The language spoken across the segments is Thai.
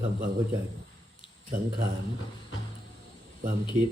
ทำความเข้าใจ สังขารความคิด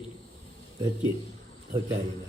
และจิตเข้าใจยังไง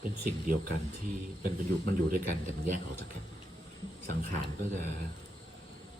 เป็นสิ่งเดียวกันที่เป็นมันอยู่มันอยู่ด้วยกันแต่มันแยกออกจากกัน สังขารก็จะ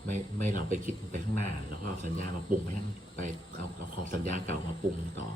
ไม่ไม่เราไปคิดไปข้างหน้า แล้วก็เอาสัญญามาปรุงไปข้างไปเอาเอาของสัญญาเก่ามาปรุงต่อ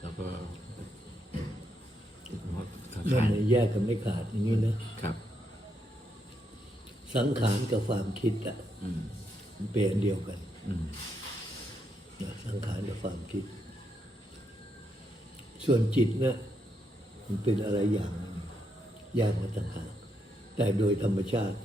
แล้วก็สังนั่นขารเนี่ยแยกกันไม่ขาดอย่างนี้นะ ครับ สังขารกับความคิดอะอืมมันเป็นอันเดียวกันอืมนะสังขารกับความคิด ส่วนจิตนะมันเป็นอะไรอย่างหนึ่งแยกมาต่างหากแต่โดยธรรมชาติ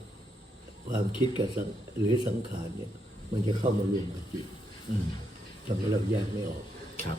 ความคิดกับสังหรือสังขารเนี่ย มันจะเข้ามารวมกับจิตอืมทำให้เราแยกไม่ออก ครับ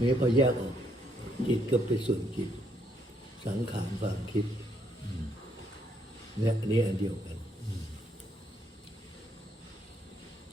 นี้พอแยกออก จิตก็เป็นส่วนจิต สังขารความคิด เนี่ยอันนี้อันเดียวกัน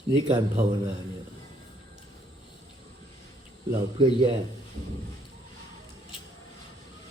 นี่การภาวนาเนี่ย เราเพื่อแยก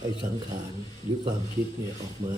ไอ้สังขารหรือความคิดเนี่ยออกมา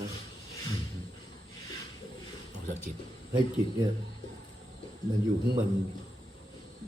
ออกจากจิต ให้จิตเนี่ย มันอยู่ของมัน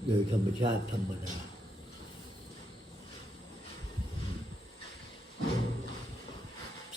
โดยธรรมชาติธรรมดา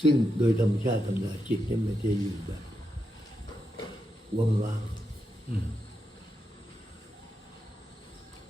ซึ่งโดยธรรมชาติธรรมดาจิตเนี่ยมันจะอยู่แบบว่างอืมๆ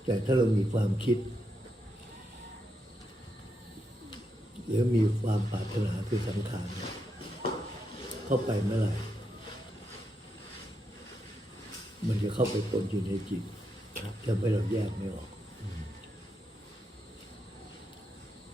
แต่ถ้าเรามีความคิดหรือมีความปรารถนาคือสังขารเนี่ยเข้าไปเมื่อไหร่ มันจะเข้าไปปนอยู่ในจิตครับทำให้เราแยกไม่ออก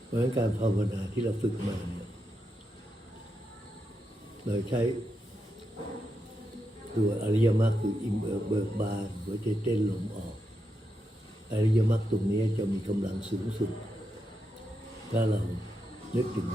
เพราะฉะนั้นการภาวนาที่เราฝึกมาเนี่ย เราใช้ตัวอริยมรรคคืออิ่มเอิบเบิกบานหัวใจเต้นลมออก อริยมรรคตรงนี้จะมีกำลังสูงสุด ถ้าเรานึกถึง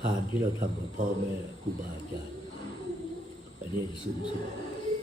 ทานที่เราทำกับพ่อแม่ครูบาอาจารย์อันนี้จะสูงสุด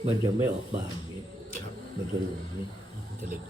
มันจะไม่ออกบานอย่างนี้ครับมันจะลงนี่มันจะลึก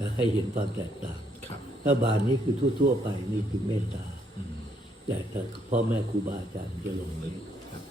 นะให้เห็นความแตกต่างครับถ้าบานนี้คือทั่ว ๆ ไปนี่คือเมตตาอืม แต่ถ้าพ่อแม่ครูบาอาจารย์จะลงนี้ครับ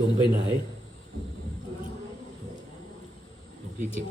ลงไปไหนลงที่จิต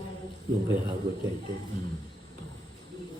ลงไปหาหัวใจเต้นอืม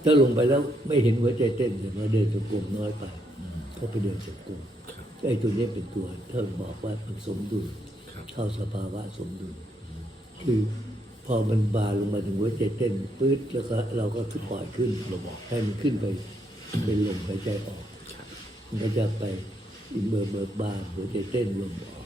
ถ้าลงไปแล้วไม่เห็นหัวใจเต้นแต่ว่าเดินจงกรมน้อยไปอืมก็ไปเดินจงกรมครับไอ้ตัวนี้เป็นตัวเท่าบอกว่ามันสมดุลครับเข้าสภาวะสมดุลคือพอมันบานลงมาถึงหัวใจเต้นปื๊ดแล้วก็เราก็ขึ้นปล่อยขึ้นลมออกให้มันขึ้นไป เป็นลมหายใจออกครับ มันก็จะไปอิมเบอร์เบิกบานหัวใจเต้นลมออก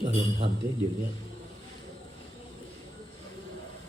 เราลองทำสิเดี๋ยวนี้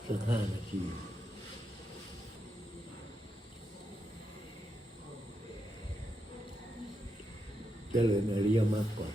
สักห้านาทีเจริญอริยมรรคก่อน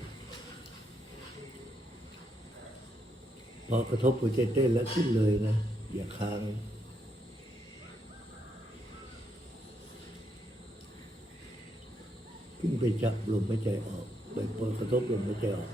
พอกระทบหัวใจเต้นแล้วขึ้นเลยนะ อย่าค้าง ขึ้นไปจับลมหายใจออกไปพอกระทบลมหายใจออก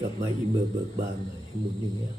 กลับมาอิมเบอร์เบิกบานหน่อยหมุนอย่างเงี้ย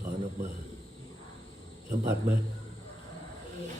ถอนออกมา สัมผัสไหม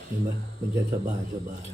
เห็นไหมมันจะสบายสบาย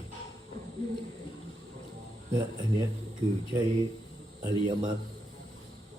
เนี่ยอันเนี้ยคือใช้ อริยมรรค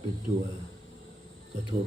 เป็นตัวกระทบ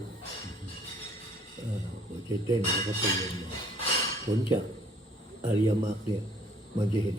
เอ่อหัวใจเต้นแล้วก็เป็นลมออกผลจากอริยมรรคเนี่ยมันจะเห็น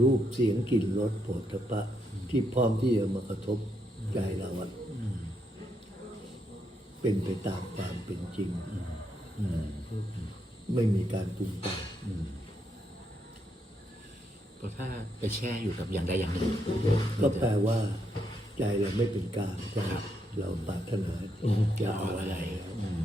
รูปเสียงกลิ่นรสโผฏฐัพพะที่พร้อมที่จะมากระทบใจเราอะอืมเป็นไปตามความเป็นจริงอืมไม่มีการปรุงแต่งอืมเพราะถ้าไปแช่อยู่กับอย่างใดอย่างหนึ่ง ก็แปลว่า ใจเราไม่เป็นกลางใจครับเราปรารถนาจะเอาอะไรอืม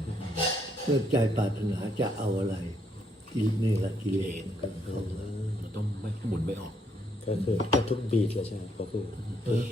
เมื่อใจปรารถนาจะเอาอะไรกิเลสนี่แหละกิเลสมันก็เข้ามามันต้องไม่หมุนไม่ออก ก็คือแค่ทุกบีทเลยใช่ไหมก็คือเออ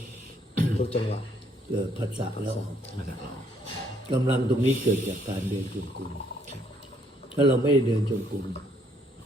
ทุกจังหวะเกิดผัสสะแล้วออกมาจากเรากำลังตรงนี้เกิดจากการเดินจงกรมถ้าเราไม่ได้เดินจงกรม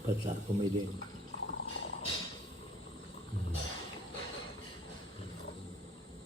ผัสสะก็ไม่เด้ง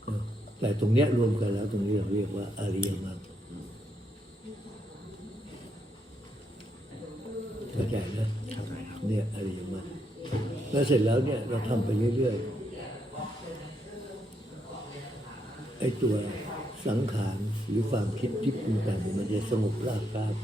เออใจ แต่ตรงเนี้ยรวมกันแล้ว ตรงนี้เราเรียกว่าอริยมรรคเข้าใจนะเข้าใจครับเนี่ยอริยมรรคแล้วเสร็จแล้วเนี่ยเราทำไปเรื่อยๆไอ้ตัวสังขารหรือความคิดที่ปรุงแต่งมันจะสงบรากกล้าบ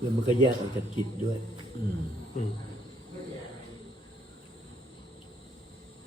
แล้วมันก็แยกออกจากจิตด้วย อืม อืม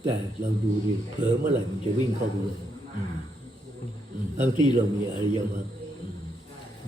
แต่เราดูดิเผลอเมื่อไหร่มันจะวิ่งเข้าไปเลยอืมทั้งที่เรามีอริยมรรค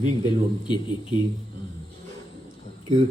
วิ่งไปรวมจิตอีกทีอืมคือ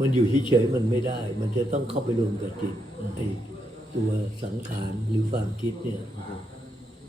มันอยู่เฉยๆมันไม่ได้ มันจะต้องเข้าไปรวมกับจิตไอ้ตัวสังขารหรือความคิดเนี่ย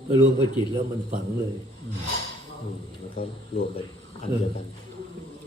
พอรวมกับจิตแล้วมันฝังเลยอืมแล้วก็รวมไปอันเดียวกัน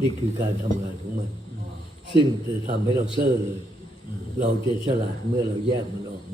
นี่คือการทำงานของมัน ซึ่งจะทำให้เราเซ่อเลย เราจะฉลาดเมื่อเราแยกมันออก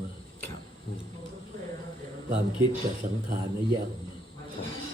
มาครับ ความคิดกับสังขารนะแยกออกมา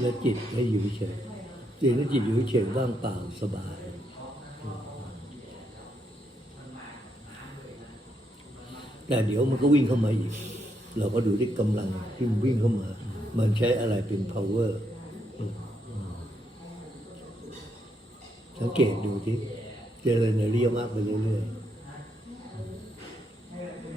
แล้วจิตให้อยู่เฉยจิตนั้นจิตอยู่เฉยว่างเปล่าสบายแต่เดี๋ยวมันก็วิ่งเข้ามาอีก เราก็ดูที่กำลังที่มันวิ่งเข้ามา มันใช้อะไรเป็น power สังเกตดูที่เจริญในเรียมากไปเรื่อยๆ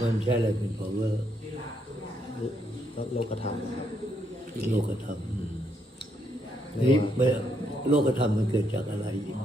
มันใช้อะไรเป็น power โลกธรรมนะครับโลกธรรมนี่โลกธรรมมันเกิดจากอะไรอีก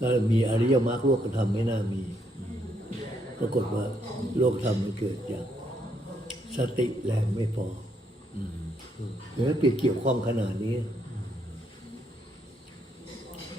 ถ้ามีอริยมรรคโลกธรรมไม่น่ามี ปรากฏว่า โลกธรรมมันเกิดจาก สติแรงไม่พออืมเห็นไหมเปรียบเกี่ยวข้องขนาดนี้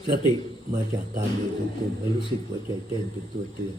สติมาจากการเดินจงกรมให้รู้สึกหัวใจเต้นเป็นตัวเตือน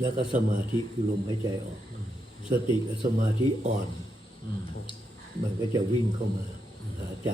แล้วก็สมาธิคือลมหายใจออก สติกับสมาธิอ่อนอืมมันก็จะวิ่งเข้ามาหาใจ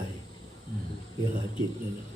อืมหรือหาจิตนั่นแหละ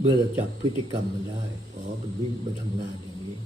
เมื่อเราจับพฤติกรรมมันได้ อ๋อ มันวิ่ง มันทำงานอย่างนี้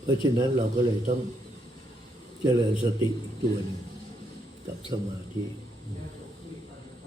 เพราะฉะนั้นเราก็เลยต้องเจริญสติอีกตัวหนึ่งกับสมาธิ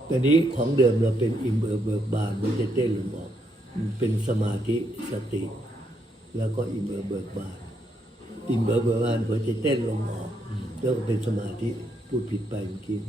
แต่นี้ของเดิมเราเป็นอิมเบอร์เบิกบานมันจะเต้นลมออกมัน เป็นสมาธิสติ แล้วก็อิมเบอร์เบิกบานอิมเบอร์เบิกบานหัวใจเต้นลมออก แล้วก็เป็นสมาธิพูดผิดไปเมื่อกี้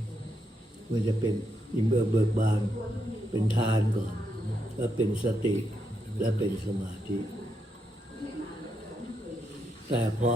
มันจะเป็นอิมเบอร์เบิกบาน เป็นทานก่อน แล้วเป็นสติแล้วเป็นสมาธิ แต่พอ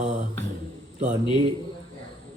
ตอนนี้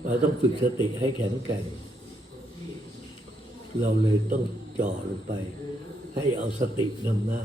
เราต้องฝึกสติให้แข็งแกร่ง เราเลยต้องจ่อลงไป ให้เอาสตินำหน้า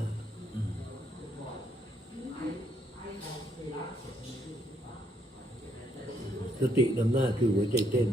สตินำหน้าคือหัวใจเต้น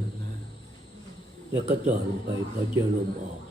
แล้วก็จ่อลงไปพอเจอลมออก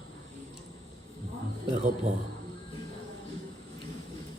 แล้วก็พอ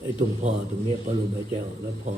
ไอ้ตรงพอตรงเนี้ยพอลมหายใจออกแล้วพอ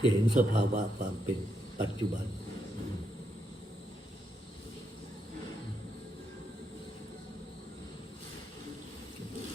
จะเห็นสภาวะความเป็นปัจจุบัน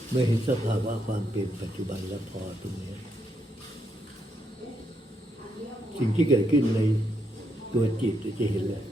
เมื่อเห็นสภาวะความเป็นปัจจุบันแล้วพอตรงเนี้ย สิ่งที่เกิดขึ้นในตัวจิตจะเห็นเลย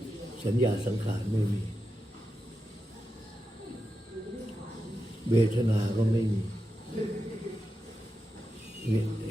สัญญาสังขารไม่มี เวทนาก็ไม่มี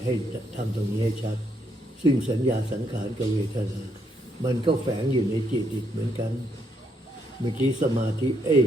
ให้ทำตรงนี้ให้ชัด ซึ่งสัญญาสังขารกับเวทนา มันก็แฝงอยู่ในจิตอีกเหมือนกัน เมื่อกี้สมาธิ เอ้ย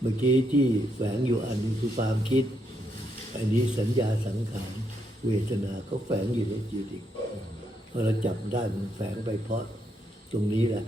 เมื่อกี้ที่แฝงอยู่อันนึงคือความคิด อันนี้สัญญาสังขาร เวทนาก็แฝงอยู่ในจิตอีก พอเราจับได้มันแฝงไปเพราะตรงนี้แหละ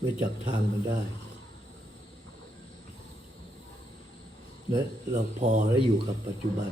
ไม่จับทางมันได้นะเราพอแล้วอยู่กับปัจจุบัน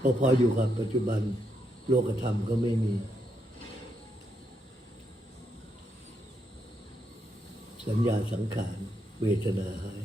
พอพออยู่กับปัจจุบัน โลกธรรมก็ไม่มี สัญญาสังขาร เวทนาหาย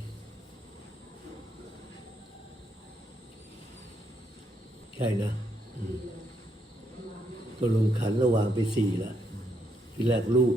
ใช่นะตกลงขันระหว่างไปสี่ละที่แรกรูป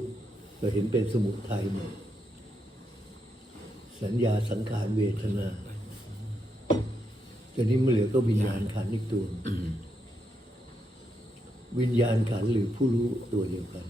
เราเห็นเป็นสมุทัยหมดสัญญาสังขารเวทนาตอนนี้มันเหลือก็วิญญาณขันอีกตัววิญญาณขันหรือผู้รู้ตัวเดียวกัน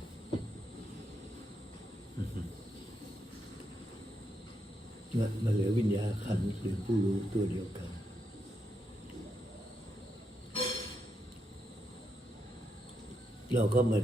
นะมันเหลือวิญญาณขันหรือผู้รู้ตัวเดียวกัน เราก็มา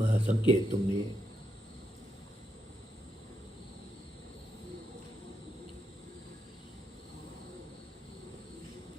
มาสังเกตตรงนี้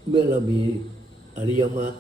เมื่อเรามีอริยมรรค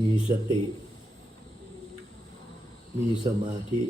มีสติ มีสมาธิ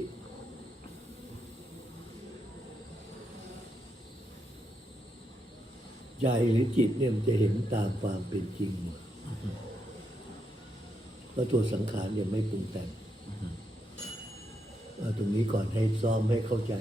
ใจหรือจิตเนี่ยมันจะเห็นตามความเป็นจริงเพ ราะตัวสังขารยังไม่ปรุงแต่งเอาตรงนี้ก่อนให้ซ้อมให้เข้าใจ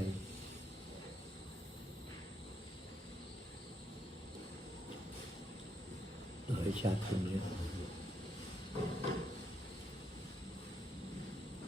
เอาให้ชัดตรงนี้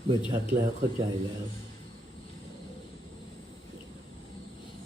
เมื่อชัดแล้วเข้าใจแล้ว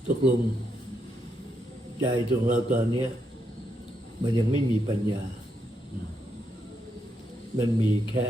ตกลงใจตรงเราตอนเนี้ยมันยังไม่มีปัญญา มันมีแค่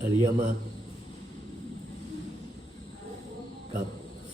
อริยมรรคกับ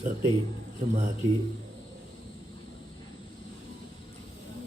สติสมาธิ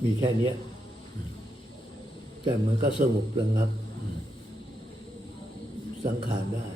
มีแค่นี้แต่มันก็สงบระงับ สังขารได้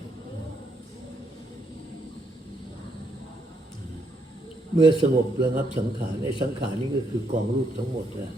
เมื่อสงบระงับสังขารไอ้สังขารนี่ก็คือกองรูปทั้งหมดแหละ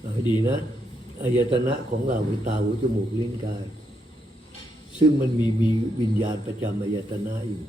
เอา ให้ดีนะอายตนะของเรามีตาหูจมูกลิ้นกาย ซึ่งมันมีมีวิญญาณประจำอายตนะอยู่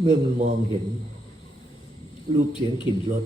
เมื่อมันมองเห็น รูปเสียงกลิ่นรส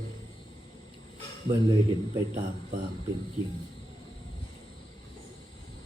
มันเลยเห็นไปตามความเป็นจริง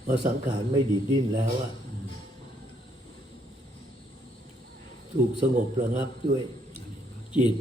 พอสังขารไม่ดีดิ้นแล้วอะถูกสงบระงับด้วยจิต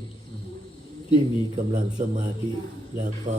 ที่มีกำลังสมาธิแล้วก็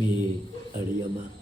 มีอริยมรรค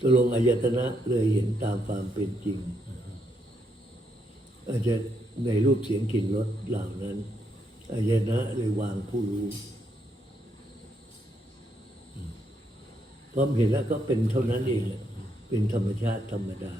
ตกลงอายตนะเลยเห็นตามความเป็นจริง อาจจะในรูปเสียงกลิ่นรสเหล่านั้นอายตนะเลยวางผู้รู้พร้อมเห็นแล้วก็เป็นเท่านั้นเองแหละเป็นธรรมชาติธรรมดา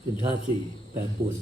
เป็นธาตุสี่แปรปรวน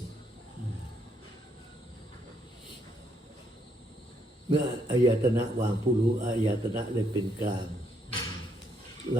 เมื่ออายตนะวางผู้รู้อายตนะเลยเป็นกลาง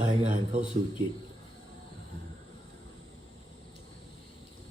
รายงานเข้าสู่จิต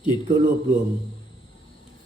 จิตก็รวบรวม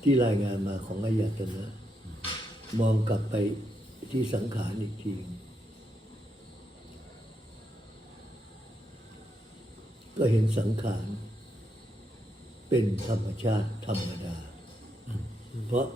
ที่รายงานมาของอายตนะ มองกลับไปที่สังขารอีกทีก็เห็นสังขาร เป็นธรรมชาติธรรมดา เพราะ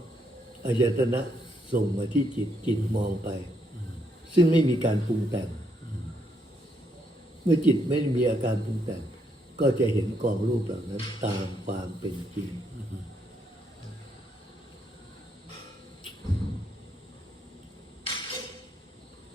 อายตนะส่งมาที่จิตจิตมองไป ซึ่งไม่มีการปรุงแต่ง เมื่อจิตไม่มีอาการปรุงแต่ง ก็จะเห็นกองรูปเหล่านั้นตามความเป็นจริง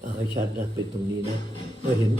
เอาให้ชัดนะเป็นตรงนี้นะเมื่อเห็น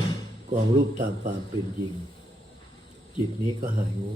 กองรูปตามความเป็นจริง จิตนี้ก็หายงู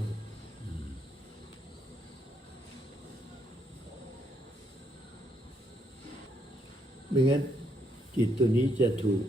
ไม่งั้นจิตตัวนี้จะถูก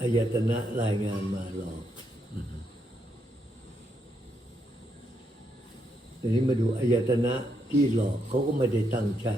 อายตนะรายงานมาหลอกทีนี้มาดูอายตนะที่หลอกเขาก็ไม่ได้ตั้งใจ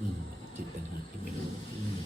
อืมจิตเป็นหาที่ไม่รู้อืม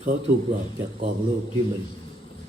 เขาถูกหลอกจากกองรูปที่มัน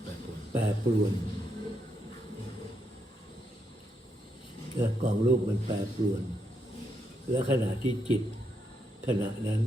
แปรปรวนแปรปรวนะกองรูปมันแปรปรวน และขณะที่จิตขณะนั้น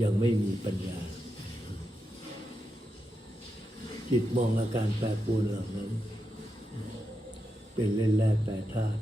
ยังไม่มีปัญญา จิตมองอาการแปรปรวนเหล่านั้น เป็นเล่นแร่แปรธาตุ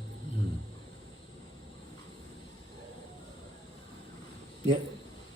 เนี่ย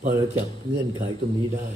พอเราจับเงื่อนไขตรงนี้ได้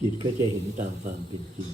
จิตก็จะเห็นตามความเป็นจริง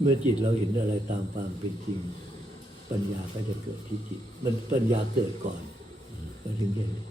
เมื่อจิตเราเห็นอะไรตามความเป็นจริง ปัญญาก็จะเกิดที่จิต มันปัญญาเกิดก่อนมันถึงจะเห็น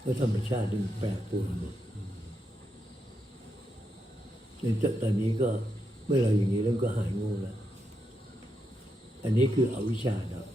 เพราะธรรมชาติมันแปรปรวนหมดในตอนนี้ก็เมื่อเราอย่างนี้แล้วก็หายง่แล้ว อันนี้คืออวิชชาเนาะ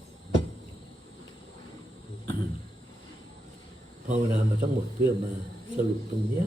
ภาวนามาทั้งหมดเพื่อมาสรุปตรงเนี้ย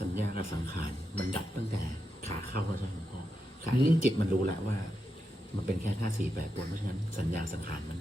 สัญญากับสังขารมันดับตั้งแต่ขาเข้าแล้วใช่ไหมหลวงพ่อขาที่จิตมันรู้แล้วว่า มันเป็นแค่ท่าสี่แปดปรวนเพราะฉะนั้นสัญญาสังขารมัน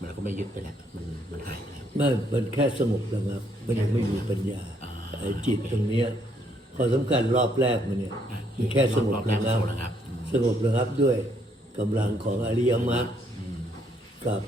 มันก็ไม่ยึดไปแล้วมันมันหายไปแล้วไม่มันแค่สงบระงับมันยังไม่มีปัญญาอ่าไอ้จิตตรงเนี้ยพอสำคัญรอบแรกมันเนี่ยมันแค่สงบรอบแรระกงับ สงบระงับอืมสงบระงับด้วยกำลังของอริยมรรคอืมกับ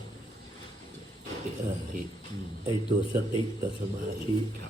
ติดสมาธิอืมไอ้ตัวสติกับสมาธิครับ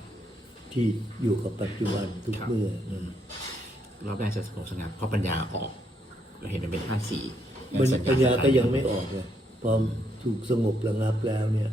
ที่อยู่กับปัจจุบันทุกครับเมื่ออืมรอบแรกจะสงบสงับเพราะปัญญาออกเราเห็นมันเป็นท่าสี่มันสัญปัญญาสังขรก็ยังไม่ออกไงพอถูกสงบระงับแล้วเนี่ย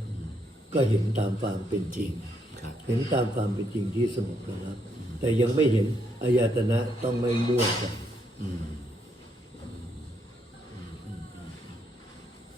ก็เห็นตามความเป็นจริงครับเห็นตามความเป็นจริงที่สงบระงับ แต่ยังไม่เห็นอายตนะต้องไม่มั่วกันอืม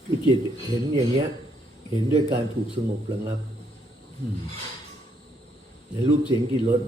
คือจิตเห็นอย่างเงี้ย เห็นด้วยการถูกสงบระงับอืม ในรูปเสียงกลิ่นรส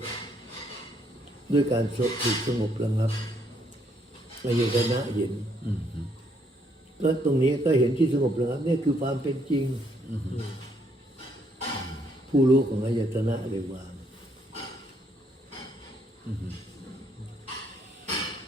ด้วยการถูกสงบระงับอายตนะเห็นอืมอืมก็ตรงนี้ก็เห็นที่สงบระงับนี่คือความเป็นจริงอืมผู้รู้ของอายตนะเลยวางอืม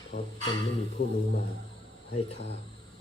เพราะมันไม่มีผู้รู้มาให้ค่า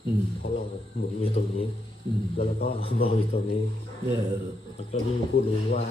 อืมเพราะเราหมุนอยู่ตรงนี้อืมแล้วเราก็มองอยู่ตรงนี้ เนี่ยเออมันก็ไม่มีผู้รู้ว่า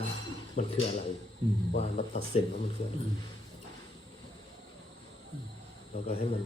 มันคืออะไรอืมว่าเราตัดสินว่ามันคืออะไรเราก็ให้มัน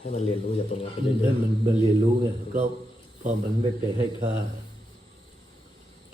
ให้มันเรียนรู้จากตรงนี้ไปเรื่นั่อยนมันมันเรียนรู้ไงก็พอมันไม่ไปให้ค่า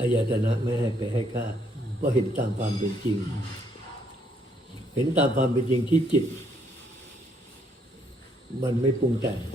อายตนะไม่ให้ไปให้ค่าก็เห็นตามความเป็นจริง เห็นตามความเป็นจริงที่จิต มันไม่ปรุงแต่งเ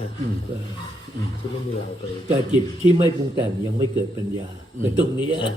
ออๆที่ไม่มีเราไปแต่จิตที่ไม่ปรุงแต่งยังไม่เกิดปัญญาแต่ตรงนี้อะ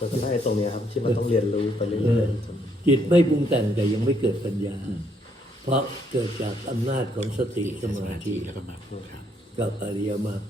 อืมจะทำให้ตรงเนี้ยครับ ที่มันต้องเรียนรู้ไปเรื่อยๆจนจิตไม่ปรุงแต่งแต่ยังไม่เกิดปัญญา เพราะเกิดจากอำนาจของสติสมาธิแล้วก็มาครับ กับอริยมรรค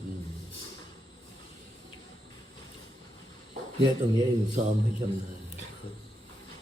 เนี่ยตรงนี้เองซ้อมให้ชำนาญ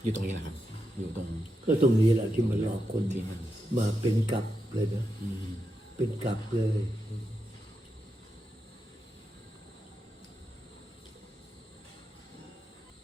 อยู่ตรงนี้แหละครับ อยู่ตรงก็ตรงนี้แหละที่มันหลอกคนที่มันมาเป็นกลับเลยนะ อืมเป็นกลับเลย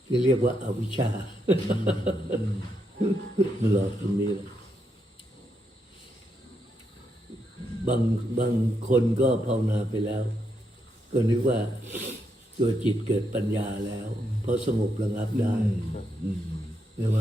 ที่เรียกว่าอาวิชชามันหลอกตรงนี้แหละบางบางคนก็ภาวนาไปแล้ว ก็นึกว่าตัวจิตเกิดปัญญาแล้ว เพราะสงบระงับได้อืมใช่ไหม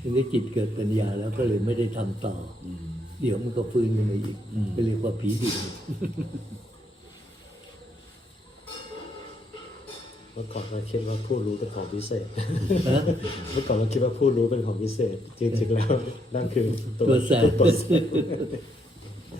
ทีนี้จิตเกิดปัญญาแล้วก็เลยไม่ได้ทำต่ออมเดี๋ยวมันก็ฟื้นขึ้นมาอีกก็เรียกว่าผีดิบ เมื่อก่อนเราคิดว่าผู้รู้เป็นของพิเศษฮะเมื่อก่อนเราคิดว่าผู้รู้เป็นของพิเศษ จริงๆแล้วนั่นคือตัวแสบตัวแสบ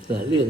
หาเรื่อง